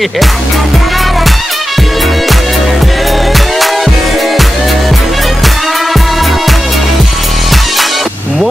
Why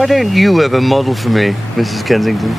don't you have a model for me, Mrs. Kensington?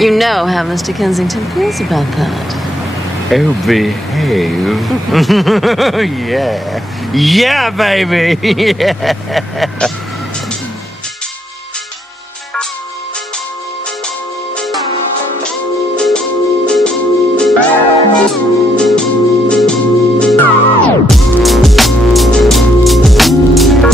You know how Mr. Kensington feels about that. Oh, behave. yeah. Yeah, baby. yeah.